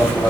বক্তব্য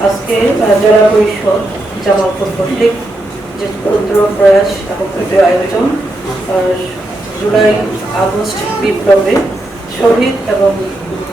আজকে জেলা পরিষদ জামালপুর কর্তৃক যে ক্ষুদ্র প্রয়াস এবং আয়োজন জুলাই আগস্ট বিপ্লবে শহীদ এবং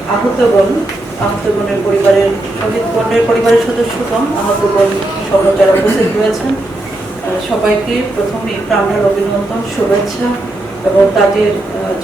আহতগণ আহতগণের পরিবারের শহীদগণের পরিবারের সদস্যগণ আহতগণ সহ যারা উপস্থিত রয়েছেন সবাইকে প্রথমেই প্রাণের অভিনন্দন, শুভেচ্ছা এবং তাদের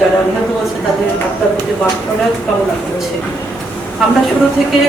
যারা নিহত হয়েছে তাদের আত্মার প্রতি বার্তা কামনা করছি। আমরা শুরু থেকে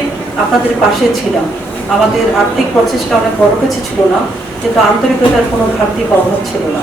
আপনাদের পাশে ছিলাম। আমাদের আর্থিক প্রচেষ্টা অনেক বড় কিছু ছিল না, কিন্তু আন্তরিকতার কোনো ঘাটতি পাওয়া ছিল না।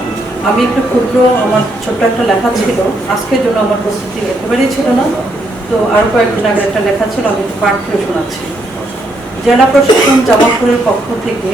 আমি একটা ক্ষুদ্র, আমার ছোট্ট একটা লেখা ছিল। আজকের জন্য আমার প্রস্তুতি একেবারেই ছিল না। তো আর কয়েকদিন আগে একটা লেখা ছিল, আমি একটু করে শোনাচ্ছি। জেলা প্রশাসন জামালপুরের পক্ষ থেকে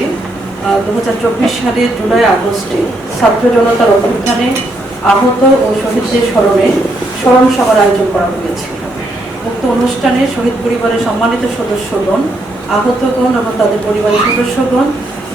দু হাজার চব্বিশ সালের জুলাই আগস্টে ছাত্র জনতার অভ্যুত্থানে আহত ও শহীদদের স্মরণে স্মরণ সভার আয়োজন করা হয়েছিল উক্ত অনুষ্ঠানে শহীদ পরিবারের সম্মানিত সদস্যগণ, আহতগণ এবং তাদের পরিবারের সদস্যগণ,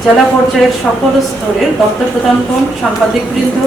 জেলা পর্যায়ের সকল স্তরের দপ্তর প্রধানগণ, সাংবাদিকবৃন্দ,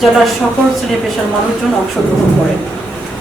জেলার সকল শ্রেণি পেশার মানুষজন অংশগ্রহণ করেন।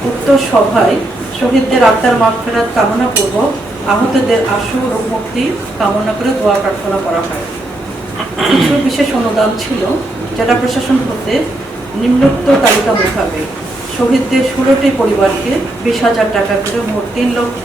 উক্ত সভায় শহীদদের আত্মার মাগফেরাত কামনা পূর্বক আহতদের আশু রোগ মুক্তি কামনা করে দোয়া প্রার্থনা করা হয়। কিছু বিশেষ অনুদান ছিল জেলা প্রশাসন হতে নিম্নোক্ত তালিকা মোতাবেক শহীদদের ষোলোটি পরিবারকে বিশ হাজার টাকা করে মোট তিন লক্ষ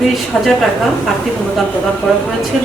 বিশ হাজার টাকা আর্থিক অনুদান প্রদান করা হয়েছিল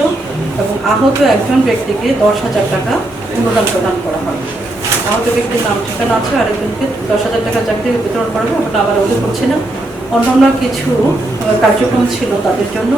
এবং আহত একজন ব্যক্তিকে দশ হাজার টাকা অনুদান প্রদান করা হয়। আহত ব্যক্তির নাম ঠিকানা আছে, আরেকজনকে দশ হাজার টাকা চাকরি বিতরণ করা হয় ওটা আবার উল্লেখ করছি না অন্যান্য কিছু কার্যক্রম ছিল তাদের জন্য।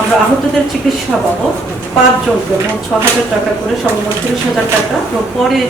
আমরা আহতদের চিকিৎসা বাবদ পাঁচজনকে মোট ছ হাজার টাকা করে সর্বমোট তিরিশ হাজার টাকা। এবং পরে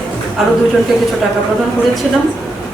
আরও দুজনকে কিছু টাকা প্রদান করেছিলাম।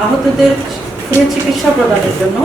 আহতদের ফ্রি চিকিৎসা প্রদানের জন্য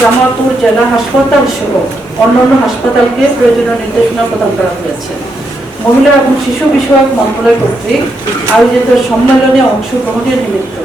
জামালপুর জেলা হাসপাতাল সহ অন্যান্য হাসপাতালকে প্রয়োজনীয় নির্দেশনা প্রদান করা হয়েছে। মহিলা এবং শিশু বিষয়ক মন্ত্রণালয় কর্তৃক আয়োজিত সম্মেলনে অংশগ্রহণের নিমিত্ত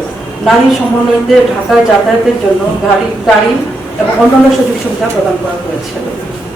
নারী সমন্বয়দের ঢাকায় যাতায়াতের জন্য গাড়ি গাড়ি এবং অন্যান্য সুযোগ সুবিধা প্রদান করা হয়েছিল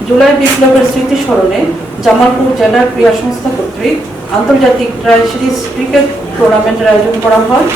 জুলাই বিপ্লবের স্মৃতি স্মরণে জামালপুর জেলা ক্রীড়া সংস্থা কর্তৃক আন্তর্জাতিক ট্রাই সিরিজ ক্রিকেট টুর্নামেন্টের আয়োজন করা হয়।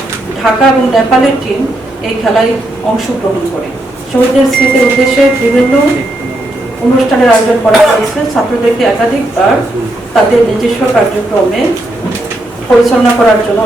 ঢাকা এবং নেপালের টিম এই খেলায় অংশগ্রহণ করে। শহীদের স্মৃতির উদ্দেশ্যে বিভিন্ন অনুষ্ঠানের আয়োজন করা হয়েছে। ছাত্রদেরকে একাধিকবার তাদের নিজস্ব কার্যক্রমে পরিচালনা করার জন্য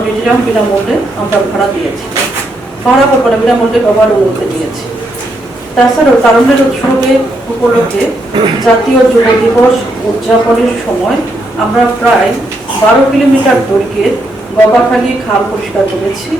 বিনামূল্যে আমরা ভাড়া দিয়েছি। ভাড়া না বিনামূল্যে ব্যবহার অনুমতি দিয়েছি। তাছাড়াও তারুণ্যের উৎসবে উপলক্ষে জাতীয় যুব দিবস উদযাপনের সময় আমরা প্রায় বারো কিলোমিটার দৈর্ঘ্যের গবাখালী খাল পরিষ্কার করেছি।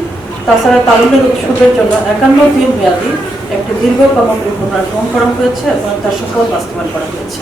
তাছাড়া তারুণ্যের উৎসবের জন্য একান্ন দিন মেয়াদী একটি দীর্ঘ কর্মপরিকল্পনা গ্রহণ করা হয়েছে এবং তার সফল বাস্তবায়ন করা হয়েছে।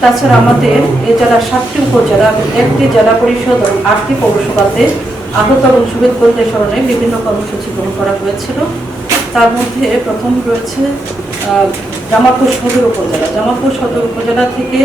তাছাড়া আমাদের এ জেলার সাতটি উপজেলা একটি জেলা পরিষদ এবং আটটি পৌরসভাতে আহত এবং কর্মীদের স্মরণে বিভিন্ন কর্মসূচি গ্রহণ করা হয়েছিল। তার মধ্যে প্রথম রয়েছে জামালপুর সদর উপজেলা। জামালপুর সদর উপজেলা থেকে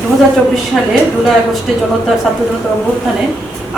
দু হাজার চব্বিশ সালে জুলাই আগস্টে জনতার ছাত্র জনতার অভ্যুত্থানে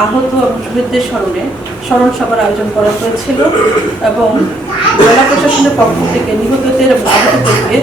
আহত এবং শহীদদের স্মরণে স্মরণ সভার আয়োজন করা হয়েছিল এবং জেলা প্রশাসনের পক্ষ থেকে নিহতদের আহতদেরকে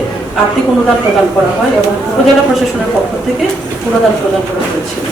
আর্থিক অনুদান প্রদান করা হয় এবং উপজেলা প্রশাসনের পক্ষ থেকে অনুদান প্রদান করা হয়েছিল।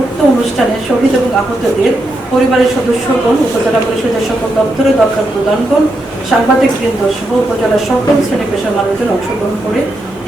উক্ত অনুষ্ঠানে শহীদ এবং আহতদের পরিবারের সদস্যগণ উপজেলা পরিষদের সকল দপ্তরে দরকার প্রদানগণ সাংবাদিক বৃন্দ সহ উপজেলার সকল শ্রেণি পেশার মানুষজন অংশগ্রহণ করে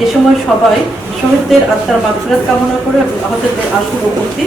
এ সময় সবাই শহীদদের আত্মার মাগফিরাত কামনা করে এবং আহতদের আশু উপস্থিতি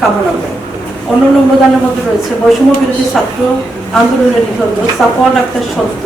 কামনা করে। অন্যান্য অনুদানের মধ্যে রয়েছে বৈষম্য বিরোধী ছাত্র আন্দোলনের নিহত সাফওয়ান আক্তার সদ্য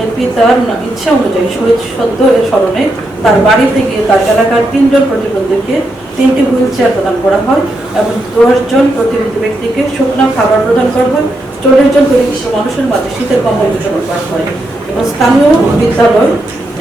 এর পিতার ইচ্ছা অনুযায়ী শহীদ সদ্য এর স্মরণে তার বাড়িতে গিয়ে তার এলাকার তিনজন প্রতিবন্ধীকে তিনটি হুইল চেয়ার প্রদান করা হয় এবং দশজন প্রতিবন্ধী ব্যক্তিকে শুকনো খাবার প্রদান করা হয়। চল্লিশ জন দরিদ্র মানুষের মাঝে শীতের কম্বল বিতরণ করা হয় এবং স্থানীয় বিদ্যালয়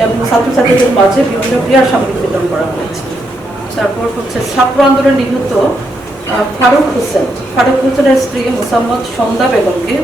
এবং ছাত্রছাত্রীদের মাঝে বিভিন্ন ক্রীড়া সামগ্রী বিতরণ করা হয়েছে। তারপর হচ্ছে ছাত্র আন্দোলনে নিহত ফারুক হোসেন। ফারুক হোসেনের স্ত্রী মোসাম্মদ সন্ধ্যা বেগমকে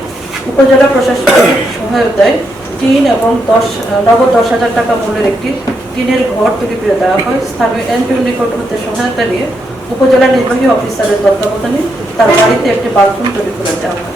উপজেলা প্রশাসনের সহায়তায় টিন এবং দশ, নগদ দশ হাজার টাকা মূল্যের একটি টিনের ঘর তৈরি করে দেওয়া হয়। স্থানীয় এনজিওর নিকট হতে সহায়তা নিয়ে উপজেলা নির্বাহী অফিসারের তত্ত্বাবধানে তার বাড়িতে একটি বাথরুম তৈরি করে দেওয়া হয়।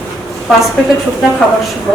পাঁচ প্যাকেট শুকনা খাবার সহ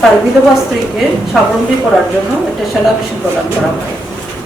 তার বিধবা স্ত্রীকে স্বাবলম্বী করার জন্য একটা সেলা মেশিন প্রদান করা হয়।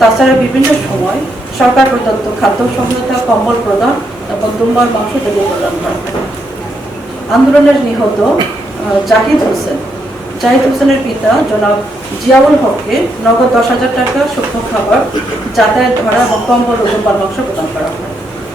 তাছাড়া বিভিন্ন সময় সরকার প্রদত্ত খাদ্য সহায়তা, কম্বল প্রদান এবং দুম্বার মাংস দেবী প্রদান করা হয়। আন্দোলনের নিহত জাহিদ হোসেন জাহিদ হোসেনের পিতা জনাব জিয়াউল হককে নগদ দশ হাজার টাকা শুকনো খাবার, যাতায়াত ভাড়া এবং কম্বল ও পরামর্শ প্রদান করা হয়।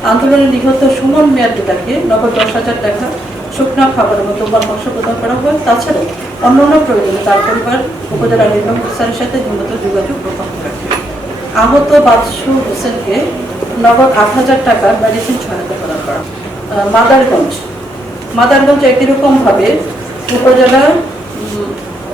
আন্দোলনে নিহত সুমন মিয়ার পিতাকে নগদ দশ হাজার টাকা শুকনো খাবার এবং পরামর্শ প্রদান করা হয়। তাছাড়াও অন্যান্য প্রয়োজনে তার পরিবার উপজেলা নির্বাহী অফিসারের সাথে নিয়মিত যোগাযোগ প্রকাশ রাখে। আহত বাদশু হোসেনকে নগদ আট হাজার টাকার মেডিসিন সহায়তা প্রদান করা মাদারগঞ্জ। মাদারগঞ্জ একই রকমভাবে উপজেলা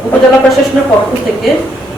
উপজেলা প্রশাসনের পক্ষ থেকে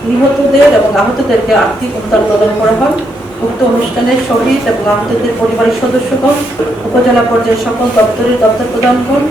নিহতদের এবং আহতদেরকে আর্থিক অনুদান প্রদান করা হয়। উক্ত অনুষ্ঠানে শহীদ এবং আহতদের পরিবারের সদস্যগণ, উপজেলা পর্যায়ের সকল দপ্তরের দপ্তর প্রধানগণ,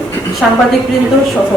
সাংবাদিকবৃন্দ সহ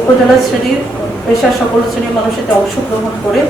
উপজেলা শ্রেণির পেশার সকল শ্রেণির মানুষের অংশগ্রহণ করে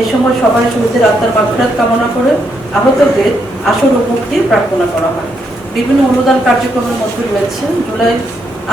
এ সময় সবাই শহীদের আত্মার মাগফিরাত কামনা করে আহতদের আসর ও মুক্তি প্রার্থনা করা হয়। বিভিন্ন অনুদান কার্যক্রমের মধ্যে রয়েছে। জুলাই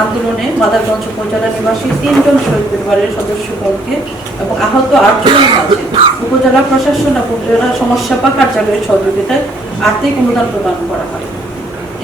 আন্দোলনে মাদারগঞ্জ উপজেলা নিবাসী তিনজন শহীদ পরিবারের সদস্যগণকে এবং আহত আটজনের মাঝে উপজেলা প্রশাসন এবং উপজেলা সমস্যা বা কার্যালয়ের সহযোগিতায় আর্থিক অনুদান প্রদান করা হয়।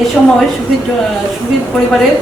এ সময় শহীদ শহীদ পরিবারের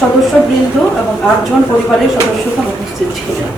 সদস্যবৃন্দ এবং আটজন পরিবারের সদস্যগণ উপস্থিত ছিলেন।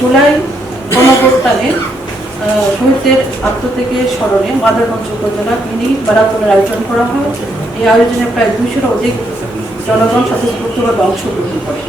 জুলাই গণপ্রস্থানে শহীদদের আত্মত্যাগে স্মরণে মাদারগঞ্জ উপজেলা মিনি ম্যারাথনের আয়োজন করা হয়। এই আয়োজনে প্রায় দুইশোর অধিক জনগণ স্বতঃস্ফূর্তভাবে অংশগ্রহণ করে।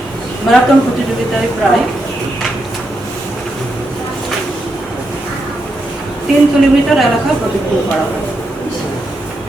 ম্যারাথন প্রতিযোগিতায় প্রায় তিন কিলোমিটার এলাকা প্রদক্ষিণ করা হয়।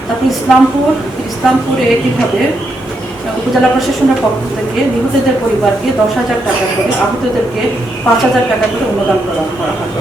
তারপর ইসলামপুর, ইসলামপুরে একইভাবে উপজেলা প্রশাসনের পক্ষ থেকে নিহতদের পরিবারকে দশ হাজার টাকা করে, আহতদেরকে পাঁচ হাজার টাকা করে অনুদান প্রদান করা হয়।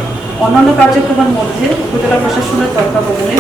অন্যান্য কার্যক্রমের মধ্যে উপজেলা প্রশাসনের তত্ত্বাবধানে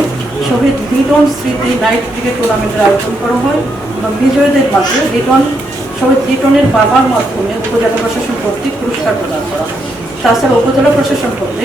শহীদ লিটন স্মৃতি নাইট ক্রিকেট টুর্নামেন্টের আয়োজন করা হয়। বিজয়ীদের মাঝে লিটন শহীদ লিটনের বাবার মাধ্যমে উপজেলা প্রশাসন কর্তৃক পুরস্কার প্রদান করা তাছাড়া উপজেলা প্রশাসন করতে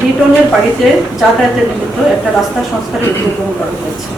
লিটনের বাড়িতে যাতায়াতের নিমিত্ত একটা রাস্তা সংস্কারের উদ্যোগ গ্রহণ করা হয়েছে।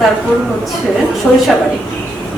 তারপর হচ্ছে সরিষাবাড়ি।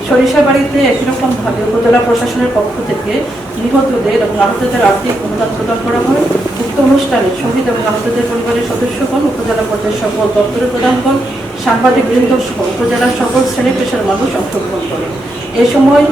সরিষাবাড়িতে একই রকমভাবে উপজেলা প্রশাসনের পক্ষ থেকে নিহতদের এবং আহতদের আর্থিক অনুদান প্রদান করা হয়। উক্ত অনুষ্ঠানে শহীদ এবং আহতদের পরিবারের সদস্যগণ, উপজেলা পর্যায়ের সকল দপ্তরের প্রধানগণ, সাংবাদিক বৃন্দ উপজেলার সকল শ্রেণি পেশার মানুষ অংশগ্রহণ করে। এই সময়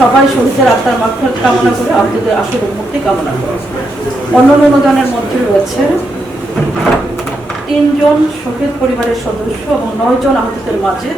সবাই শহীদের আত্মার মাক্ষর কামনা করে আহতদের আসল মুক্তি কামনা করে। অন্যান্য অনুদানের মধ্যে রয়েছে তিনজন শহীদ পরিবারের সদস্য এবং নয় জন আহতদের মাঝে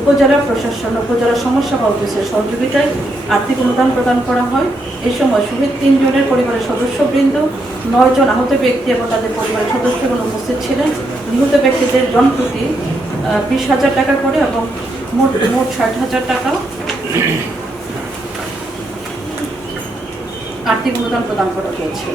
উপজেলা প্রশাসন, উপজেলা সমস্যা অফিসের সহযোগিতায় আর্থিক অনুদান প্রদান করা হয়। এই সময় শহীদ তিনজনের পরিবারের সদস্যবৃন্দ নয় জন আহত ব্যক্তি এবং তাদের পরিবারের সদস্যগণ উপস্থিত ছিলেন। নিহত ব্যক্তিদের জন প্রতি বিশ হাজার টাকা করে এবং মোট মোট ষাট হাজার টাকা আর্থিক অনুদান প্রদান করা হয়েছে।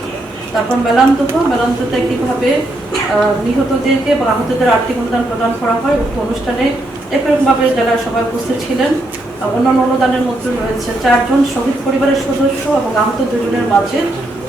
তারপর মেলান্তক মেলান্ততে কীভাবে নিহতদেরকে বা আহতদের আর্থিক অনুদান প্রদান করা হয়, উক্ত অনুষ্ঠানে একরকমভাবে যারা সবাই উপস্থিত ছিলেন অন্যান্য অনুদানের মধ্যে রয়েছে। চারজন শহীদ পরিবারের সদস্য এবং আহত দুজনের মাঝে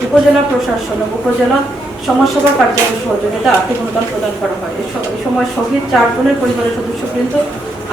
উপজেলা প্রশাসন এবং উপজেলা সমাজসেবা কার্যালয়ের সহযোগিতা আর্থিক অনুদান প্রদান করা হয়। এই সময় শহীদ চারজনের পরিবারের সদস্যবৃন্দ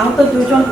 আহত দুজন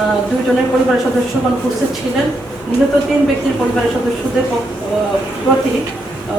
আহ, দুইজনের পরিবারের সদস্যগণ উপস্থিত ছিলেন। নিহত তিন ব্যক্তির পরিবারের সদস্যদের প্রতি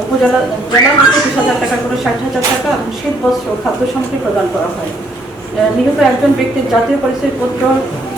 উপজেলা জেলা থেকে বিশ হাজার টাকা করে ষাট হাজার টাকা এবং শীত বস্ত্র খাদ্য সামগ্রী প্রদান করা হয়। নিহত একজন ব্যক্তির জাতীয় পরিচয়পত্র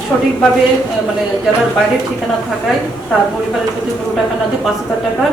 সঠিকভাবে মানে জেলার বাইরের ঠিকানা থাকায় তার পরিবারের প্রতি কোনো টাকা না দিয়ে পাঁচ হাজার টাকার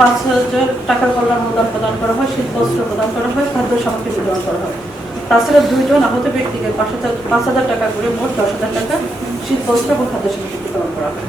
পাঁচ হাজার টাকার কল্যাণ অনুদান প্রদান করা হয়, শীত বস্ত্র প্রদান করা হয়, খাদ্য সামগ্রী বিতরণ করা হয়। তাছাড়া দুইজন আহত ব্যক্তিকে পাঁচ হাজার পাঁচ হাজার টাকা করে মোট দশ হাজার টাকা শীত বস্ত্র এবং খাদ্য সামগ্রী বিতরণ করা হয়।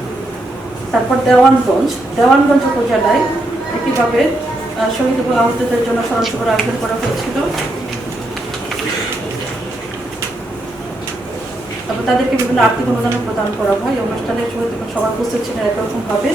তারপর দেওয়ানগঞ্জ দেওয়ানগঞ্জ উপজেলায় একইভাবে শহীদ এবং আহতদের জন্য স্মরণ আয়োজন করা হয়েছিল। তারপর তাদেরকে বিভিন্ন আর্থিক অনুদান প্রদান করা হয়। এই অনুষ্ঠানে শহীদ এবং সবার উপস্থিত ছিলেন একরকমভাবে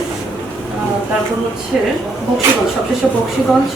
তারপর হচ্ছে বক্সিগঞ্জ, সবশেষে বক্সিগঞ্জ।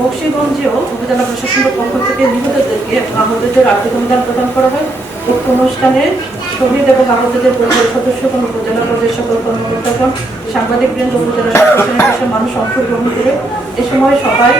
বক্সিগঞ্জেও উপজেলা প্রশাসনের পক্ষ থেকে নিহতদেরকে আহতদের আর্থিক অনুদান প্রদান করা হয়। উক্ত অনুষ্ঠানে শহীদ এবং আহতদের পরিবারের সদস্যগণ উপজেলা পর্যায়ের সকল কর্মকর্তাগণ সাংবাদিক বৃন্দ উপজেলা সদস্যের মানুষ অংশগ্রহণ করে। এ সময় সবাই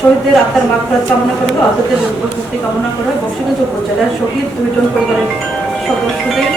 শহীদদের আত্মার মাগফিরাত কামনা করে ও আহতদের মুক্তি কামনা করে বক্সিগঞ্জ উপজেলার শহীদ দুইজন পরিবারের সদস্যদের,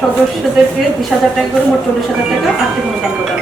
সদস্যদেরকে বিশ হাজার টাকা করে মোট চল্লিশ হাজার টাকা আর্থিক অনুদান প্রদান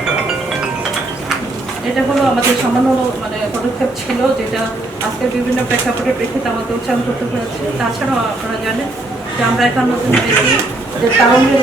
এটা হলো আমাদের সামান্য মানে পদক্ষেপ ছিল, যেটা আজকের বিভিন্ন প্রেক্ষাপটের প্রেক্ষিতে আমাদের উচ্চারণ করতে হয়েছে। তাছাড়াও আপনারা জানেন যে আমরা এখন দিন বেশি যে তারুণ্যের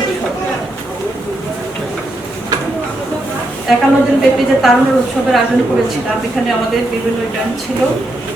উৎসব একান্ন দিন ব্যাপী যে তারুণ্যের উৎসবের আয়োজন করেছিলাম, এখানে আমাদের বিভিন্ন ইভেন্ট ছিল।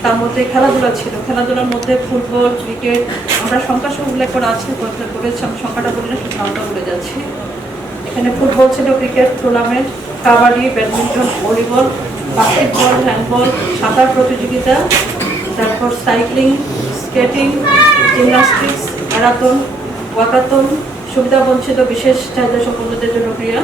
তার মধ্যে খেলাধুলা ছিল। খেলাধুলার মধ্যে ফুটবল, ক্রিকেট, আমরা সংখ্যা সহ উল্লেখ করা আছে করেছে- আমি সংখ্যাটা বলি না শুধু নামটা বলে যাচ্ছি। এখানে ফুটবল ছিল, cricket tournament kabaddi, badminton, volleyball, basketball, handball, সাঁতার প্রতিযোগিতা, তারপর cycling, skating, gymnastics, marathon, walkathon সুবিধাবঞ্চিত বিশেষ চাহিদা সম্পন্নদের জন্য ক্রিয়া।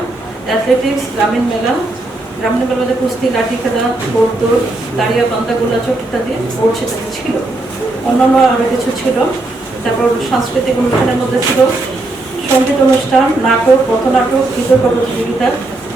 অ্যাথলেটিক্স গ্রামীণ মেলা গ্রামীণ মেলার মধ্যে কুস্তি, লাঠি খেলা দৌড়, দাঁড়িয়া বান্দা গোলাচক ইত্যাদি, বোর্ড সেখানে ছিল। অন্যান্য আরও কিছু ছিল। তারপর সাংস্কৃতিক অনুষ্ঠানের মধ্যে ছিল। সংগীত অনুষ্ঠান, নাটক, পথনাটক বিতর্ক প্রতিযোগিতা,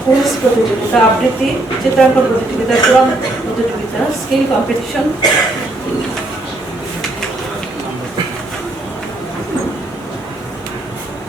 কুইজ প্রতিযোগিতা, আবৃত্তি, চিত্রাঙ্কন প্রতিযোগিতা কোরআন প্রতিযোগিতা, স্কিল কম্পিটিশন।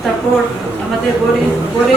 তারপর আমাদের গরি গরি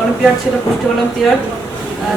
অলিম্পিয়াড ছিল পুষ্টি অলিম্পিয়াড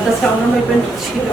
তাছাড়া অন্যান্য ইভেন্ট ছিল।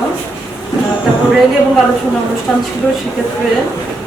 তারপর র্যালি এবং আলোচনা অনুষ্ঠান ছিল, সেক্ষেত্রে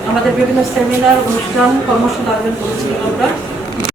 আমাদের বিভিন্ন সেমিনার অনুষ্ঠান, কর্মশালা আয়োজন করেছিলাম আমরা।